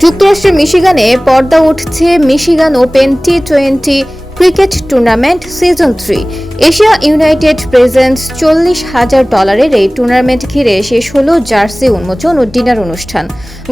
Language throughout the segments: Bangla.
যুক্তরাষ্ট্রের মিশিগানে পর্দা উঠছে Michigan open T twenty cricket tournament season three. Asia United presents চল্লিশ হাজার ডলারের এই টুর্নামেন্ট ঘিরে শেষ হলো জার্সি উন্মোচন ও ডিনার অনুষ্ঠান।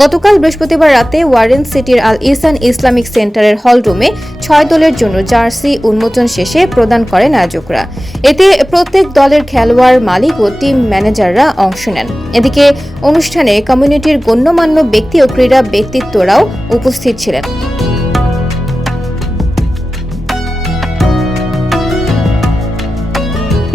গতকাল বৃহস্পতিবার রাতে ওয়ারেন সিটির আল ইসান ইসলামিক সেন্টারের হলরুমে ছয় দলের জন্য জার্সি উন্মোচন শেষে প্রদান করেন আয়োজকরা। এতে প্রত্যেক দলের খেলোয়াড় মালিক ও টিম ম্যানেজাররা অংশ নেন। এদিকে অনুষ্ঠানে কমিউনিটির গণ্যমান্য ব্যক্তি ও ক্রীড়া ব্যক্তিত্বরাও উপস্থিত ছিলেন।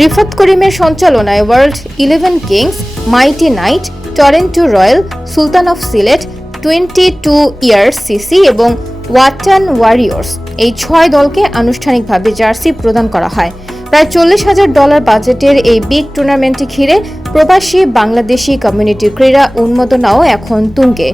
রিফাত করিমের সঞ্চালনায় world eleven kings, mighty knight, Toronto royal, sultan of Sylhet, twenty two years CC এবং ওয়াটান ওয়ারিয়র্স। এই ছয় দলকে আনুষ্ঠানিকভাবে জার্সি প্রদান করা হয়। প্রায় চল্লিশ হাজার ডলার বাজেটের এই বিগ টুর্নামেন্টটি ঘিরে প্রবাসী বাংলাদেশি কমিউনিটি ক্রীড়া উন্মোদনাও এখন তুঙ্গে।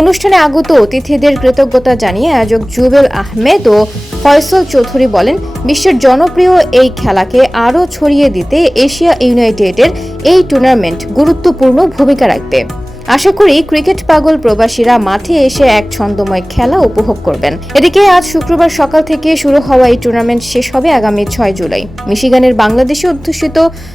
অনুষ্ঠানে আগত অতিথিদের কৃতজ্ঞতা জানিয়ে আয়োজক জুবেল আহমেদ ও ফয়সল চৌধুরী বলেন, বিশ্বের জনপ্রিয় এই খেলাকে আরও ছড়িয়ে দিতে এশিয়া ইউনাইটেডের এই টুর্নামেন্ট গুরুত্বপূর্ণ ভূমিকা রাখবে। আশা করি ক্রিকেট পাগল প্রবাসীরা মাঠে এসে এক ছন্দময় খেলা উপভোগ করবেন। এদিকে আজ শুক্রবার সকাল থেকে শুরু হওয়া এই টুর্নামেন্ট শেষ হবে আগামী ছয় জুলাই। মিশিগানের বাংলাদেশে অধ্যুষিত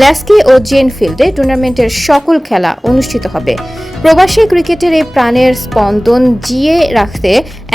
ল্যাস্কি ও জেন ফিল্ডে টুর্নামেন্টের সকল খেলা অনুষ্ঠিত হবে। প্রবাসী ক্রিকেটের এই প্রাণের স্পন্দন জিয়ে রাখতে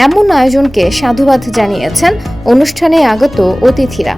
এমন আয়োজনকে সাধুবাদ জানিয়েছেন অনুষ্ঠানে আগত অতিথিরা।